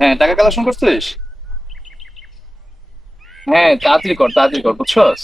হ্যাঁ টাকা কালেকশন করছিস হ্যাঁ তাড়াতাড়ি কর তাড়াতাড়ি কর, বুঝছস?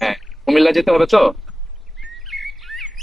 হ্যাঁ কুমিল্লা যেতে হবে তো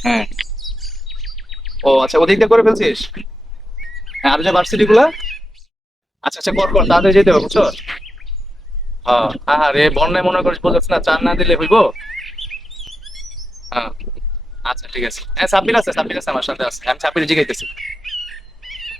হ্যাঁ। ও আচ্ছা ওদিক দিয়ে করে ফেলছিস? হ্যাঁ আর যে ভার্সিটি গুলা? আচ্ছা আচ্ছা কর কর, তাড়াতাড়ি যেতে হবে, বুঝছস? হ্যাঁ আরে বন্যায় মনে করিস বোঝাচ্ছ না, চান না দিলে হইব? হ্যাঁ। আচ্ছা ঠিক আছে। হ্যাঁ সাব্বির আছে সাব্বির আছে আমার সাথে, আছে। আমি সাব্বির জিগাইতেছি।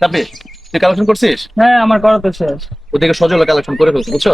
সাব্বির তুই কালেকশন করছিস? হ্যাঁ আমার করা তো শেষ। ওদিকে সজল কালেকশন করে ফেলছে বুঝছ?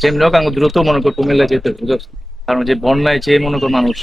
যেমনি হোক আমি দ্রুত মনে কর কুমিল্লা যেতে বুঝছ? কারণ যে বন্যায় যে মনে কর মানুষ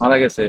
মারা গেছে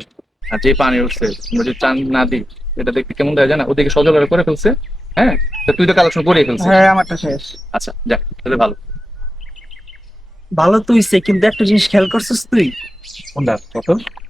আর যে পানি উঠছে আমরা যে চান না দিই এটা দেখতে কেমন দেখা যায় না ওদিকে সজল করে ফেলছে হ্যাঁ? তো তুই তো কালেকশন করে ফেলছিস। হ্যাঁ আমারটা শেষ। আচ্ছা যাক তাহলে ভালো। ভালো তো হইছে কিন্তু একটা জিনিস খেয়াল করছিস তুই?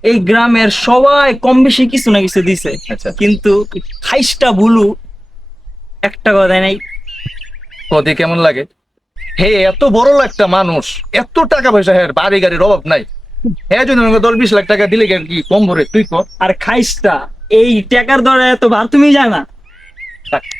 এই গ্রামের সবাই কম বেশি কিছু না কিছু দিছে আচ্ছা। কিন্তু খাইসটা বুলু একটা কথা নাই। কদি কেমন লাগে? হে এত বড় একটা মানুষ এত টাকা পয়সা হ্যাঁ বাড়ি গাড়ির অভাব নাই। হ্যাঁ যদি দশ বিশ লাখ টাকা দিলে কি কম ভরে? তুই কর। আর খাইসটা এই টাকার দরে এত ভার তুমি জানা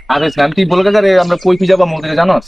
আরে আমি তুই বলে কাকারে আমরা কই যাব মোদের জানোস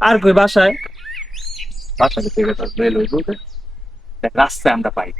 আর কই বাসায়? বাসা থেকে গেছে রেলওয়ে দেখ রাস্তায় আমরা পাই।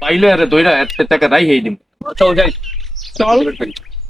পাইলে আরে দইরা এত টাকা রাই হেই দিম। চল যাই। চল।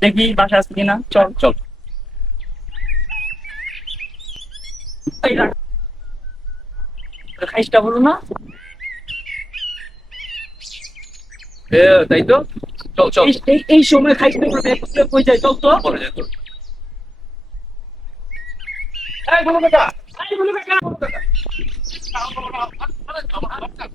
দেখি বাসা আছে কিনা। চল। চল। খাইসটা বলো না। তাই তো? চল চল। এই- এই- এই সময় খাইসটা কই যায় চল তো। পরে যাই তোর এই বলো কাকা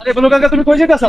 আরে বলো কাকা তুমি কই যেতেছ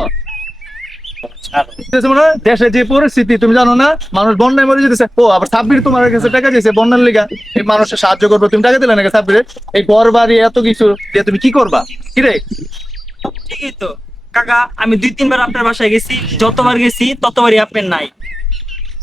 দেশে যে পরিস্থিতি তুমি জানো না মানুষ বন্যায় মরে যেতেছে। ও আবার সাব্বির তোমার কাছে টাকা দিয়েছে বন্যার লিগা। এই মানুষের সাহায্য করব তুমি টাকা দিলে নাকি সাব্বিরে এই ঘর বাড়ি এত কিছু দিয়ে তুমি কি করবা? কি রে? ঠিকই তো। কাকা আমি দুই তিনবার আপনার বাসায় গেছি যতবার গেছি ততবারই আপনার নাই।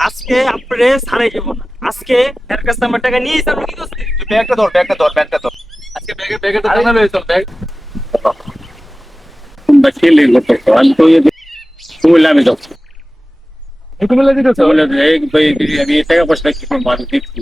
আজকে আপনি ছাড়াই যাব না। আজকে এর কাছে আমার টাকা নিয়ে যাব কি করছি? ব্যাগটা ধর ব্যাগটা ধর ব্যাগটা ধর। আজকে ব্যাগে ব্যাগে তো জানা রয়েছে ব্যাগ। খেলে করতেছো আমি তো কুমিল্লা আমি কুমিল্লা আমি টাকা পয়সা কি করব আমি দেখছি।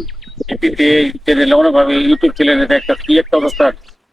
এটিতে চ্যানেলে অনেকভাবে ইউটিউব চ্যানেলে একটা কি একটা অবস্থা।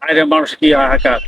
আরে মানুষ কি হাহাকার।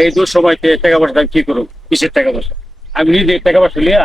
এই দু সময়তে টাকা পয়সা কি করব কিসের টাকা পয়সা? আমি নিজে টাকা পয়সা লিয়া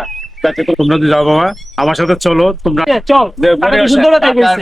তো তোমরা যদি যাও বাবা আমার সাথে চলো তোমরা চল।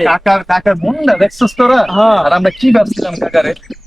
কাকার কাকার দেখছিস তোরা? হ্যাঁ। আর আমরা কি ভাবছিলাম কাকারে? কাকা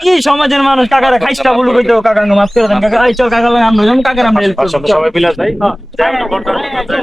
কি সমাজের মানুষ কাকারা খাইসটা বলু কইতো কাকা মাফ করে দেন কাকা এই চল কাকা লাগে আমরা যাব কাকার আমরা হেল্প সবাই মিলে যাই হ্যাঁ। যাই আমরা ঘণ্টার মতো যাই।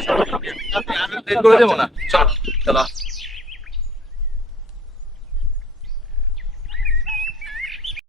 আমি দেরি করে দেবো না চল চলো